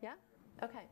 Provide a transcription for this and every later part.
Yeah? Okay.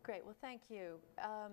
Great. Well, thank you. Um,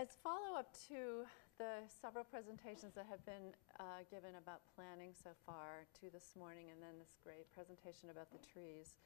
as follow-up to the several presentations that have been uh, given about planning so far to this morning and then this great presentation about the trees,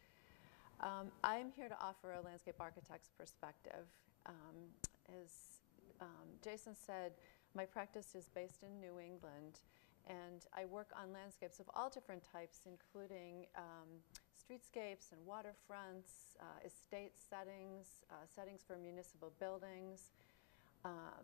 um, I'm here to offer a landscape architect's perspective. Um, as um, Jason said, my practice is based in New England and I work on landscapes of all different types, including um, streetscapes and waterfronts, uh, estate settings, uh, settings for municipal buildings, uh,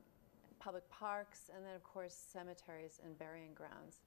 public parks, and then, of course, cemeteries and burying grounds.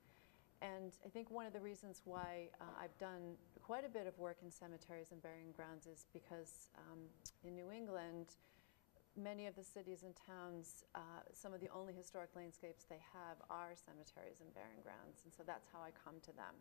And I think one of the reasons why uh, I've done quite a bit of work in cemeteries and burying grounds is because um, in New England, many of the cities and towns, uh, some of the only historic landscapes they have are cemeteries and burying grounds. And so that's how I come to them.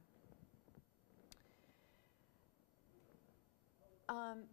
Um,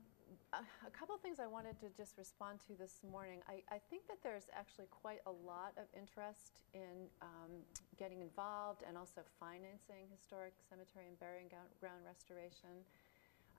a, couple things I wanted to just respond to this morning. I, I, think that there's actually quite a lot of interest in um, getting involved and also financing historic cemetery and burying ground restoration.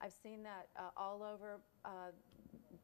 I've seen that uh, all over uh,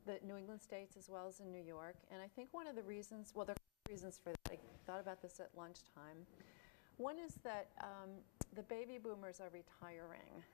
the New England states as well as in New York. And I think one of the reasons, well, there are reasons for that. I thought about this at lunchtime. One is that um, the baby boomers are retiring.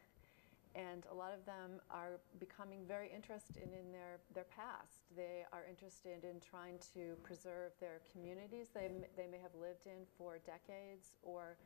And a lot of them are becoming very interested in their, their past. They are interested in trying to preserve their communities they, they may have lived in for decades or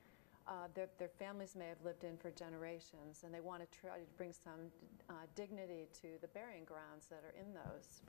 uh, their, their, families may have lived in for generations, and they want to try to bring some uh, dignity to the burying grounds that are in those.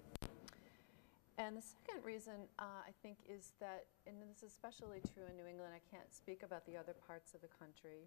And the second reason, uh, I think, is that, and this is especially true in New England, I can't speak about the other parts of the country,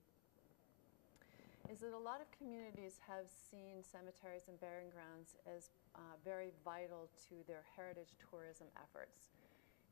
is that a lot of communities have seen cemeteries and burying grounds as uh, very vital to their heritage tourism efforts.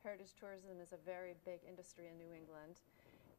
Heritage tourism is a very big industry in New England,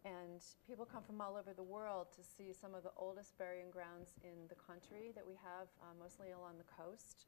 and people come from all over the world to see some of the oldest burying grounds in the country that we have, uh, mostly along the coast,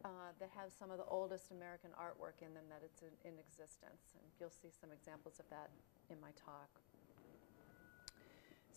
uh, that have some of the oldest American artwork in them that it's in, in existence. And you'll see some examples of that in my talk.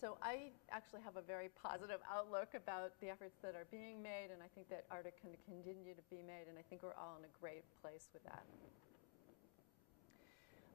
So I actually have a very positive outlook about the efforts that are being made, and I think that art can continue to be made, and I think we're all in a great place with that.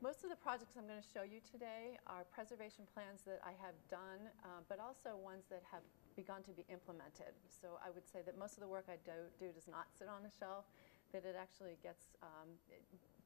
Most of the projects I'm going to show you today are preservation plans that I have done, uh, but also ones that have begun to be implemented. So I would say that most of the work I do, do does not sit on a shelf, that it actually gets um,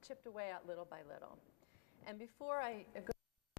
chipped away at little by little. And before I go,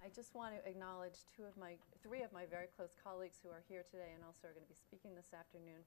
I just want to acknowledge two of my, three of my very close colleagues who are here today and also are going to be speaking this afternoon,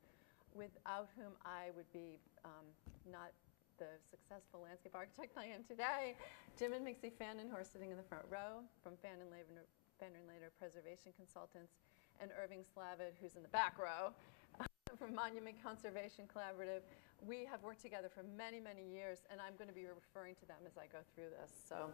without whom I would be um, not the successful landscape architect I am today, Jim and Minxie Fannin, who are sitting in the front row from Fannin Lehner, Fannin Lehner Preservation Consultants, and Irving Slavid, who's in the back row from Monument Conservation Collaborative. We have worked together for many, many years, and I'm going to be referring to them as I go through this. So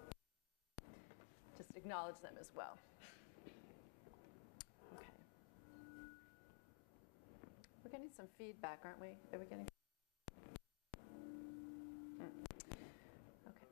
just acknowledge them as well. Okay. We're getting some feedback, aren't we? Are we getting? Hmm. Okay.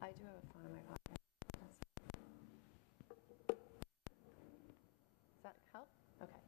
I do have a phone in my pocket. Does that help? Okay.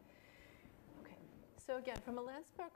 Okay. So again, from a landscape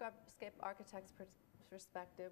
architect's perspective,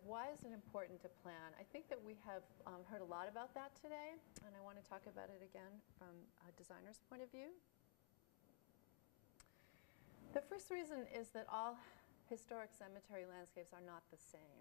why is it important to plan? I think that we have um, heard a lot about that today, and I want to talk about it again from a designer's point of view. The first reason is that all historic cemetery landscapes are not the same.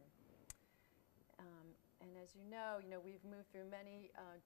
Um, and as you know, you know, we've moved through many uh,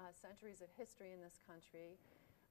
uh, centuries of history in this country.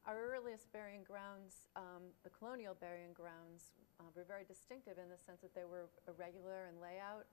Our earliest burying grounds, um, the colonial burying grounds, uh, were very distinctive in the sense that they were irregular in layout.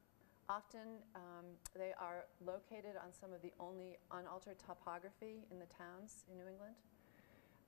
Often um, they are located on some of the only unaltered topography in the towns in New England.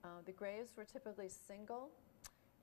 Uh, the graves were typically single,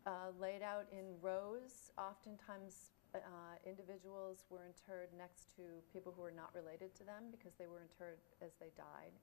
uh, laid out in rows, oftentimes uh, individuals were interred next to people who were not related to them because they were interred as they died.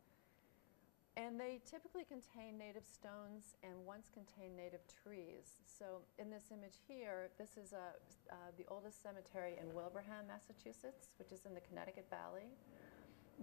And they typically contain native stones and once contained native trees. So in this image here, this is a, uh, the oldest cemetery in Wilbraham, Massachusetts, which is in the Connecticut Valley.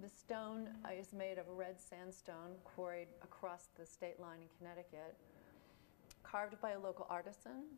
The stone uh, is made of red sandstone quarried across the state line in Connecticut, carved by a local artisan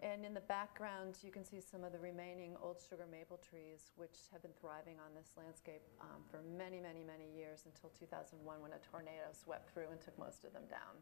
And in the background, you can see some of the remaining old sugar maple trees, which have been thriving on this landscape um, for many, many, many years until 2001 when a tornado swept through and took most of them down.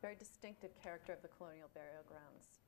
Very distinctive character of the colonial burial grounds.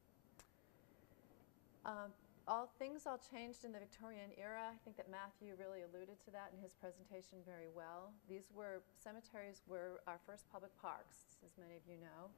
Um, all things all changed in the Victorian era. I think that Matthew really alluded to that in his presentation very well. These were cemeteries were our first public parks, as many of you know,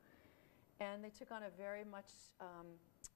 and they took on a very much um,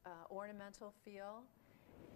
uh, ornamental feel.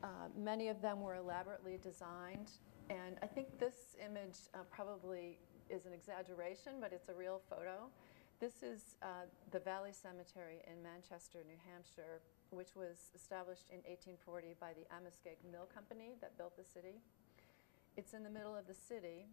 Uh, many of them were elaborately designed, and I think this image uh, probably is an exaggeration, but it's a real photo. This is uh, the Valley Cemetery in Manchester, New Hampshire, which was established in 1840 by the Amoskeag Mill Company that built the city. It's in the middle of the city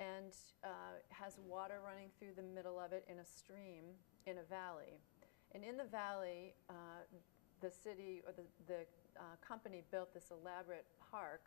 and uh, has water running through the middle of it in a stream in a valley. And in the valley, uh, the city or the, the uh, company built this elaborate park,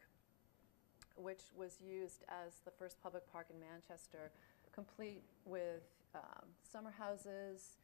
which was used as the first public park in Manchester, complete with um, summer houses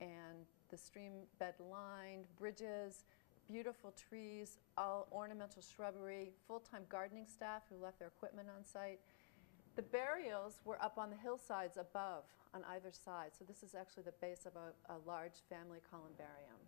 and the stream bed lined, bridges, beautiful trees, all ornamental shrubbery, full-time gardening staff who left their equipment on site. The burials were up on the hillsides above on either side. So this is actually the base of a, a large family columbarium.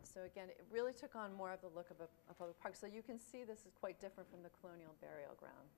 So again, it really took on more of the look of a, public park. So you can see this is quite different from the colonial burial ground.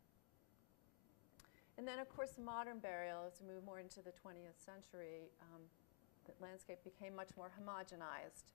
And then, of course, modern burial, as we move more into the 20th century, um, the landscape became much more homogenized.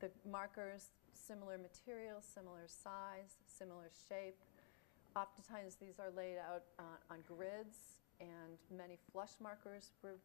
The markers, similar material, similar size, similar shape. Oftentimes these are laid out uh, on grids and many flush markers were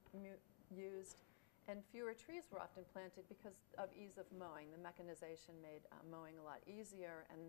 used and fewer trees were often planted because of ease of mowing. The mechanization made uh, mowing a lot easier and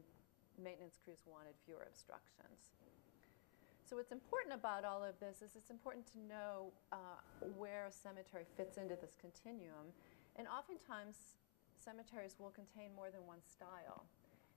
maintenance crews wanted fewer obstructions. So what's important about all of this is it's important to know uh, where a cemetery fits into this continuum. And oftentimes, cemeteries will contain more than one style.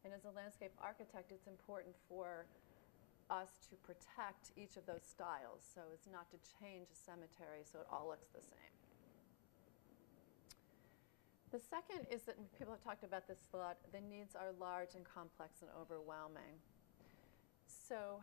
And as a landscape architect, it's important for us to protect each of those styles so as not to change a cemetery so it all looks the same. The second is that people have talked about this a lot, the needs are large and complex and overwhelming. So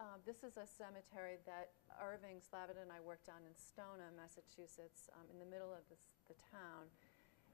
uh, this is a cemetery that Irving Slavid and I worked on in Stoneham, Massachusetts, um, in the middle of this, the town.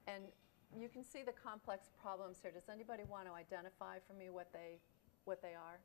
And you can see the complex problems here. Does anybody want to identify for me what they, what they are?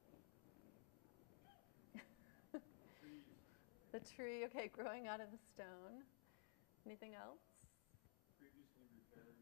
The tree, okay, growing out of the stone. Anything else? previously repaired,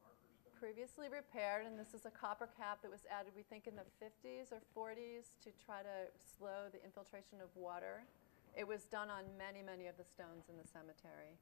marker stone. Previously repaired, and this is a copper cap that was added, we think, in the 50s or 40s to try to slow the infiltration of water. It was done on many, many of the stones in the cemetery.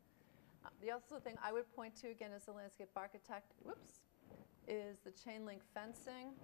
Uh, the other thing I would point to, again, as a landscape architect, whoops, is the chain link fencing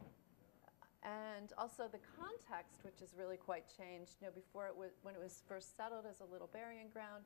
and also the context, which has really quite changed. You know, before it was, when it was first settled as a little burying ground,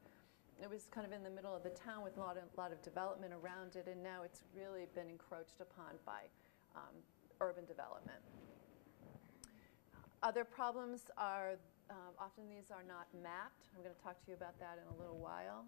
it was kind of in the middle of the town with a lot of, lot of development around it, and now it's really been encroached upon by um, urban development. Other problems are, um, often these are not mapped. I'm going to talk to you about that in a little while.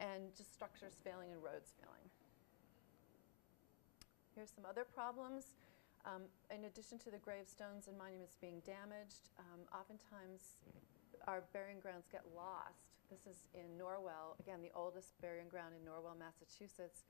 And just structures failing and roads failing. Here's some other problems. Um, in addition to the gravestones and monuments being damaged, um, oftentimes our burying grounds get lost this is in Norwell, again, the oldest burying ground in Norwell, Massachusetts.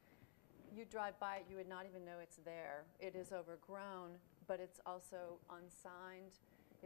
You drive by it, you would not even know it's there. It is overgrown, but it's also unsigned.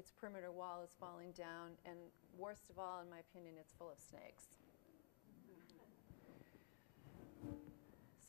Its perimeter wall is falling down, and worst of all, in my opinion, it's full of snakes.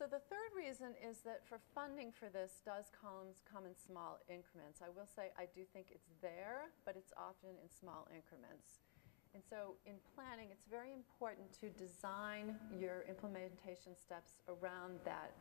So the third reason is that for funding for this does columns come in small increments. I will say I do think it's there, but it's often in small increments. And so in planning, it's very important to design your implementation steps around that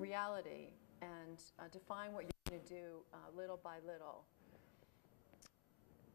reality and uh, define what you're going to do uh, little by little.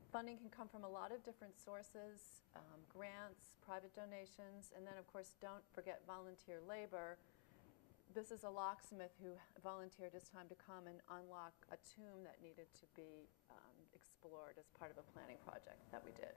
Funding can come from a lot of different sources, um, grants, private donations, and then of course don't forget volunteer labor. This is a locksmith who volunteered his time to come and unlock a tomb that needed to be um, explored as part of a planning project that we did.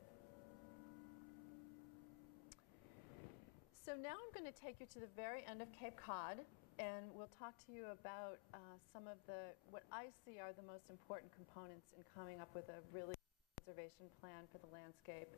So now I'm going to take you to the very end of Cape Cod. and we'll talk to you about uh, some of the, what I see are the most important components in coming up with a really conservation plan for the landscape.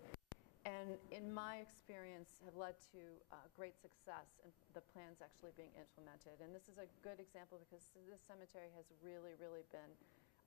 And in my experience, have led to uh, great success and the plans actually being implemented. And this is a good example because this cemetery has really, really been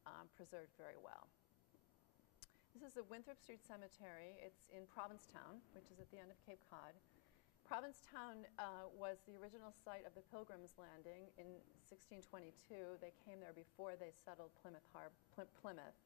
um, preserved very well. This is the Winthrop Street Cemetery. It's in Provincetown, which is at the end of Cape Cod. Provincetown uh, was the original site of the Pilgrims Landing in 1622. They came there before they settled Plymouth, Har- Plymouth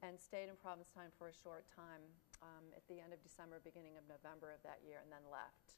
and stayed in Provincetown for a short time um, at the end of December, beginning of November of that year, and then left.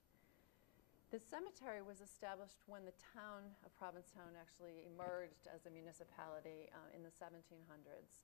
The cemetery was established when the town of Provincetown actually emerged as a municipality uh, in the 1700s.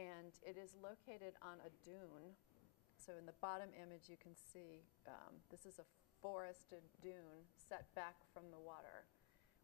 And it is located on a dune. So in the bottom image, you can see um, this is a forested dune set back from the water,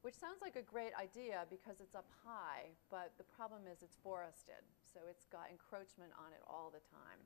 which sounds like a great idea because it's up high, but the problem is it's forested. So it's got encroachment on it all the time.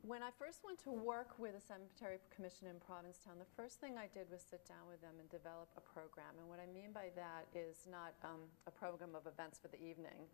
When I first went to work with the Cemetery Commission in Provincetown, the first thing I did was sit down with them and develop a program. And what I mean by that is not um, a program of events for the evening.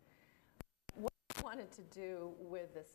What they wanted to do with this,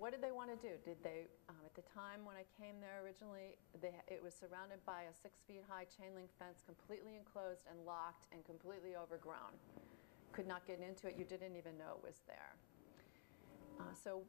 what did they want to do? Did they, um, at the time when I came there originally, they, it was surrounded by a six feet high chain link fence, completely enclosed and locked and completely overgrown. Could not get into it. You didn't even know it was there. Uh, so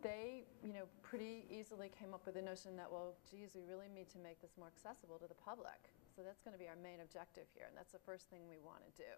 they, you know, pretty easily came up with the notion that, well, geez, we really need to make this more accessible to the public. So that's going to be our main objective here, and that's the first thing we want to do.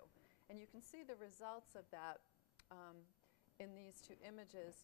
And you can see the results of that um, in these two images.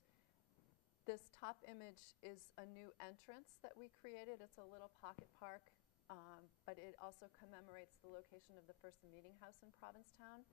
This top image is a new entrance that we created. It's a little pocket park, um, but it also commemorates the location of the first meeting house in Provincetown.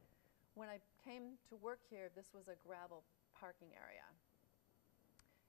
When I came to work here, this was a gravel parking area.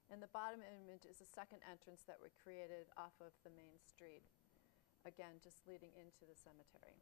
And the bottom image is a second entrance that we created off of the main street, again, just leading into the cemetery.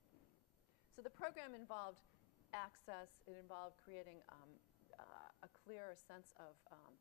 So the program involved access, it involved creating um, uh, a clearer sense of um,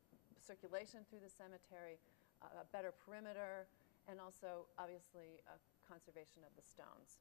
circulation through the cemetery, uh, a better perimeter, and also, obviously, a conservation of the stones.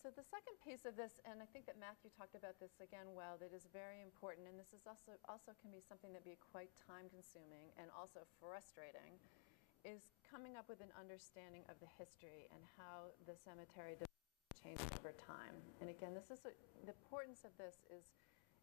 So the second piece of this, and I think that Matthew talked about this again well, that is very important, and this is also also can be something that be quite time consuming and also frustrating, is coming up with an understanding of the history and how the cemetery changed over time. And again, this is a, the importance of this is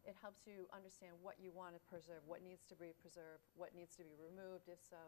it helps you understand what you want to preserve, what needs to be preserved, what needs to be removed, if so.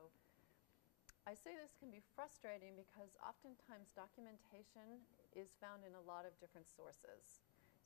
I say this can be frustrating because oftentimes documentation is found in a lot of different sources.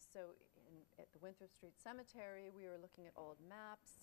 So in, at the Winthrop Street Cemetery, we were looking at old maps.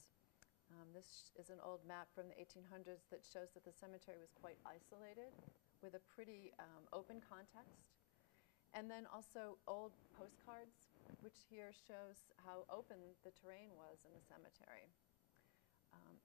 Um, this is an old map from the 1800s that shows that the cemetery was quite isolated with a pretty um, open context. And then also old postcards, which here shows how open the terrain was in the cemetery.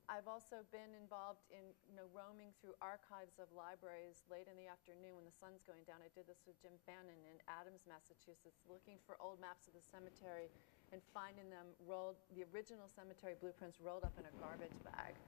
I've also been involved in you know, roaming through archives of libraries late in the afternoon when the sun's going down. I did this with Jim Fannin in Adams, Massachusetts, looking for old maps of the cemetery and finding them rolled, the original cemetery blueprints rolled up in a garbage bag.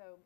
So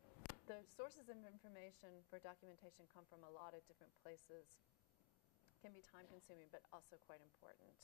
the sources of information for documentation come from a lot of different places. Can be time consuming, but also quite important.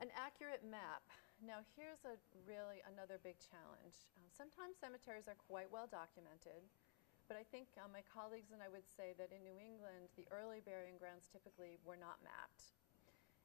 An accurate map. Now here's a really another big challenge. Uh, sometimes cemeteries are quite well documented, but I think uh, my colleagues and I would say that in New England, the early burying grounds typically were not mapped.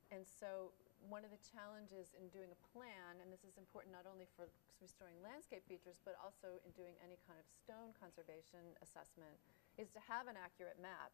And so one of the challenges in doing a plan, and this is important not only for restoring landscape features, but also in doing any kind of stone conservation assessment, is to have an accurate map.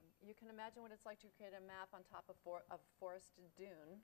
Um, you can imagine what it's like to create a map on top of, for, of forested dune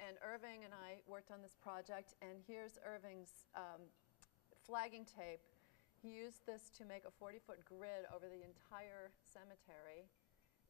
and Irving and I worked on this project, and here's Irving's um, flagging tape. He used this to make a 40-foot grid over the entire cemetery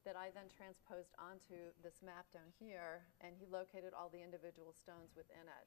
that I then transposed onto this map down here, and he located all the individual stones within it.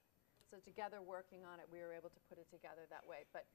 So together working on it, we were able to put it together that way. But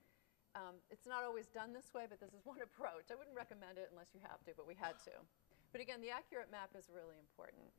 um, it's not always done this way, but this is one approach. I wouldn't recommend it unless you have to, but we had to. But again, the accurate map is really important.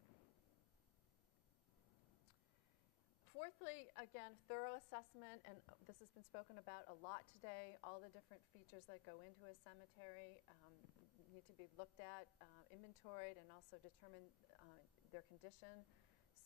Fourthly, again, thorough assessment, and this has been spoken about a lot today. All the different features that go into a cemetery um, need to be looked at, uh, inventoried, and also determine uh, their condition.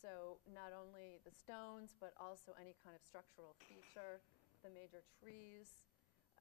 So not only the stones, but also any kind of structural feature, the major trees,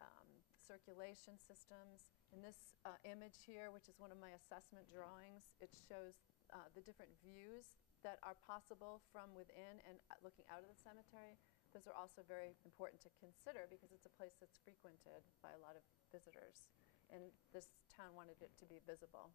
um, circulation systems. In this uh, image here, which is one of my assessment drawings, it shows uh, the different views that are possible from within and uh, looking out of the cemetery. Those are also very important to consider because it's a place that's frequented by a lot of visitors. And this town wanted it to be visible.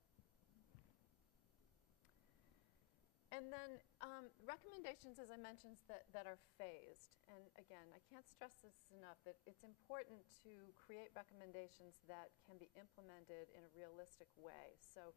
And then um, recommendations, as I mentioned, that, that are phased. And again, I can't stress this enough that it's important to create recommendations that can be implemented in a realistic way. So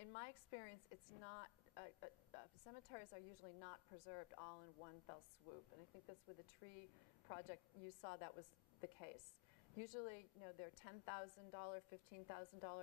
in my experience, it's not, uh, uh, uh, cemeteries are usually not preserved all in one fell swoop. And I think this with the tree project, you saw that was the case. Usually, you know, there are $10,000, $15,000,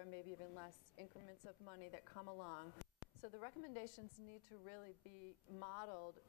maybe even less increments of money that come along so the recommendations need to really be modeled.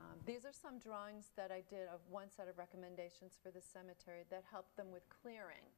Um, these are some drawings that I did of one set of recommendations for the cemetery that helped them with clearing.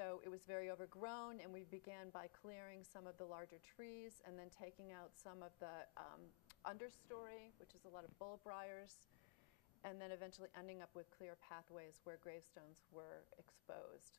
So it was very overgrown, and we began by clearing some of the larger trees and then taking out some of the um, understory, which is a lot of bullbriars, and then eventually ending up with clear pathways where gravestones were exposed.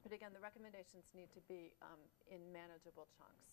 But again, the recommendations need to be um, in manageable chunks.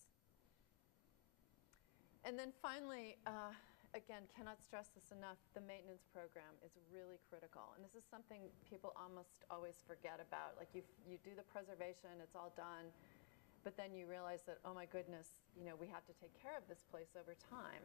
And then finally, uh, again, cannot stress this enough, the maintenance program is really critical. And this is something people almost always forget about. Like you, you do the preservation, it's all done, but then you realize that, oh my goodness, you know, we have to take care of this place over time.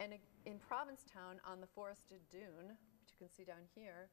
And in Provincetown on the forested dune, which you can see down here,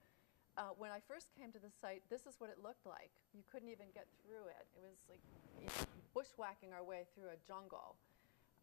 uh, when I first came to the site, this is what it looked like. You couldn't even get through it. It was like you know, bushwhacking our way through a jungle.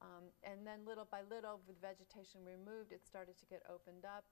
Um, and then little by little, with vegetation removed, it started to get opened up.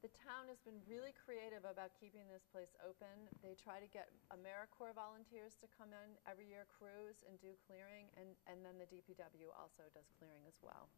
The town has been really creative about keeping this place open. They try to get AmeriCorps volunteers to come in every year, cruise and do clearing, and, and then the DPW also does clearing as well.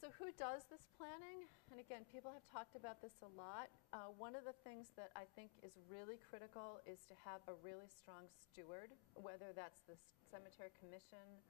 So who does this planning? And again, people have talked about this a lot. Uh, one of the things that I think is really critical is to have a really strong steward, whether that's the cemetery commission,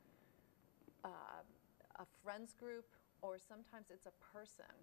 uh, a friends group, or sometimes it's a person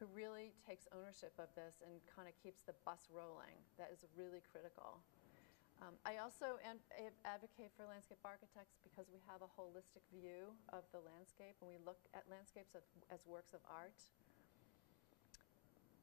who really takes ownership of this and kind of keeps the bus rolling. That is really critical. Um, I also advocate for landscape architects because we have a holistic view of the landscape and we look at landscapes as, as works of art.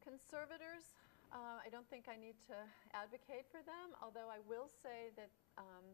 Conservators, uh, I don't think I need to advocate for them, although I will say that um,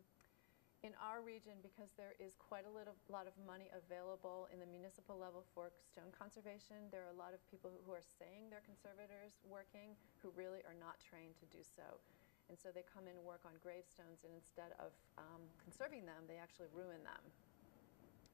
in our region, because there is quite a little, lot of money available in the municipal level for stone conservation, there are a lot of people who, who are saying they're conservators working who really are not trained to do so. And so they come in and work on gravestones, and instead of um, conserving them, they actually ruin them.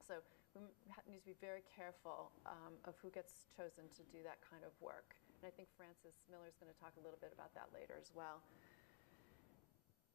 So we need to be very careful um, of who gets chosen to do that kind of work. And I think Francis Miller is going to talk a little bit about that later as well.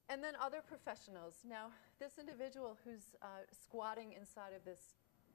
And then other professionals. Now, this individual who's uh, squatting inside of this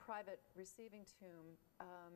private receiving tomb um,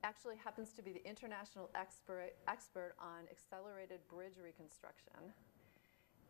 actually happens to be the international expert, expert on accelerated bridge reconstruction.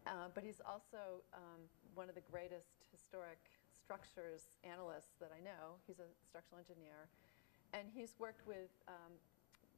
Uh, but he's also um, one of the greatest historic structures analysts that I know. He's a structural engineer. And he's worked with um,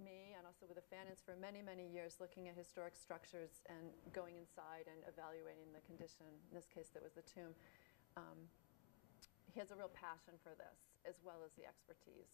me and also with the Fannins for many, many years looking at historic structures and going inside and evaluating the condition. In this case, that was the tomb. Um, he has a real passion for this, as well as the expertise.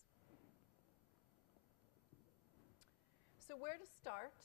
So where to start?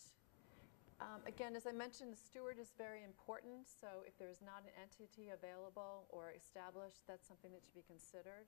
Um, again, as I mentioned, the steward is very important. So if there's not an entity available or established, that's something that should be considered.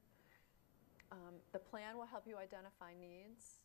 Um, the plan will help you identify needs.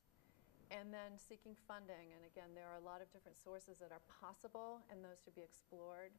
And then seeking funding. And again, there are a lot of different sources that are possible, and those should be explored.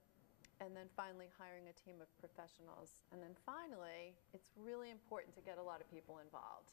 And then finally, hiring a team of professionals. And then finally, it's really important to get a lot of people involved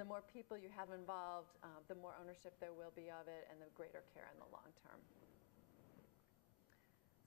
the more people you have involved, uh, the more ownership there will be of it and the greater care in the long term.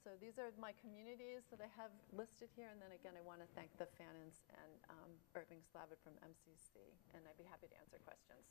so these are my communities that I have listed here, and then again, I want to thank the Fannins and um, Irving Slavid from MCC, and I'd be happy to answer questions.